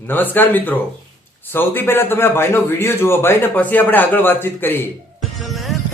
નમસ્કાર મિત્રો. સૌથી પહેલા તમે આ ભાઈનો વીડિયો જુઓ. ભાઈ ને પછી આપણે આગળ વાતચીત કરીએ.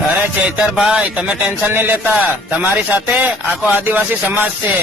અરે ચૈતરભાઈ તમે ટેન્શન નહીં લેતા. તમારી સાથે આખો આદિવાસી સમાજ છે.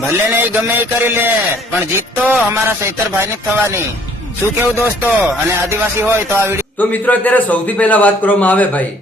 ભલે ને ગમે એ કરી લે પણ જીત તો અમારા ચૈતરભાઈ ની થવાની. શું કેવું દોસ્તો? અને આદિવાસી હોય તો આ વીડિયો તો મિત્રો અત્યારે સૌથી પહેલા વાત કરવામાં આવે ભાઈ.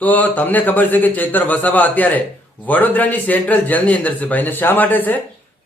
તો તમને ખબર છે કે ચૈતર વસાવા અત્યારે વડોદરાની સેન્ટ્રલ જેલની અંદર છે ભાઈ. ને શા માટે છે?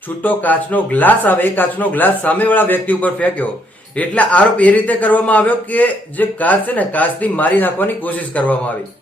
છૂટો કાચનો ગ્લાસ આવે, એ કાચનો ગ્લાસ સામેવાળા વ્યક્તિ ઉપર ફેંક્યો. એટલે આરોપ એ રીતે કરવામાં આવ્યો કે જે કાચ છે ને, કાચથી મારી નાખવાની કોશિશ કરવામાં આવી.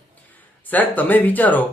સાહેબ, તમે વિચારો,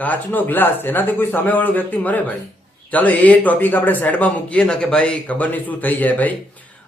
કાચનો ગ્લાસ એનાથી કોઈ સામેવાળો વ્યક્તિ મરે ભાઈ? ચાલો, એ ટોપિક આપણે સાઈડમાં મૂકીએ, ને કે ભાઈ ખબર નહીં શું થઈ જાય ભાઈ.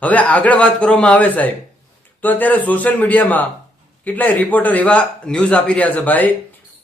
હવે આગળ વાત કરવામાં આવે સાહેબ. તો અત્યારે સોશિયલ મીડિયામાં કેટલાય રિપોર્ટર એવા ન્યૂઝ આપી રહ્યા છે ભાઈ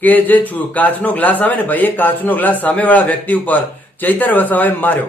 કે જે કાચનો ગ્લાસ આવે ને ભાઈ, એ કાચનો ગ્લાસ સામેવાળા વ્યક્તિ ઉપર ચૈતર વસાવાએ માર્યો.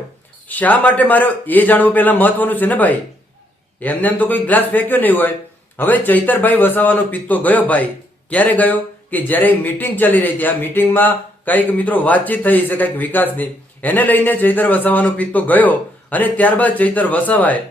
શા માટે માર્યો? એ જાણવું પહેલા મહત્વનું છે ને ભાઈ? એમને એમ તો કોઈ ગ્લાસ ફેંક્યો નહીં હોય. હવે ચૈતરભાઈ વસાવાનો પિત્તો ગયો ભાઈ. ક્યારે ગયો? કે જ્યારે મીટિંગ ચાલી રહી હતી. આ મીટિંગમાં કંઈક મિત્રો વાતચીત થઈ છે કંઈક વિકાસની. એને લઈને ચૈતર વસાવાનો પિત્તો ગયો અને ત્યારબાદ ચૈતર વસાવાએ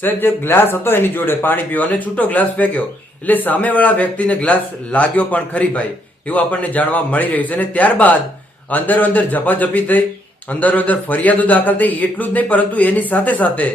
સાહેબ, જે ગ્લાસ હતો એની જોડે પાણી પીવાનો છૂટો ગ્લાસ ફેંક્યો. એટલે સામેવાળા વ્યક્તિને ગ્લાસ લાગ્યો પણ ખરી ભાઈ. એવું આપણને જાણવા મળી રહ્યું છે. અને ત્યારબાદ અંદર અંદર ઝપાઝપી થઈ. અંદરો અંદર ફરિયાદો દાખલ થઈ એટલું જ નહીં, પરંતુ એની સાથે સાથે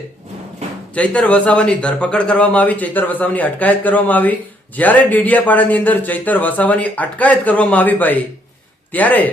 ચૈતર વસાવાની ધરપકડ કરવામાં આવી, ચૈતર વસાવાની અટકાયત કરવામાં આવી. જ્યારે ડેડિયાપાડાની અંદર ચૈતર વસાવાની અટકાયત કરવામાં આવી ભાઈ, ત્યારે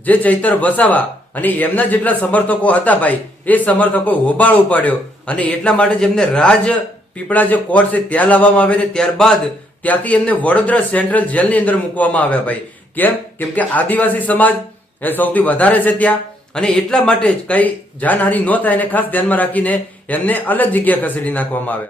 જે ચૈતર વસાવા અને એમના જેટલા સમર્થકો હતા ભાઈ, એ સમર્થકો હોબાળ ઉપાડ્યો અને એટલા માટે જેમને રાજ પીપળા જે કોર્ટ છે ત્યાં લાવવામાં આવે ને ત્યારબાદ ત્યાંથી એમને વડોદરા સેન્ટ્રલ જેલની અંદર મૂકવામાં આવ્યા ભાઈ. કેમ? કેમ કે આદિવાસી સમાજ એ સૌથી વધારે છે ત્યાં. અને એટલા માટે જ કઈ જાનહાનિ ન થાય એને ખાસ ધ્યાનમાં રાખીને એમને અલગ જગ્યા ખસેડી નાખવામાં આવે.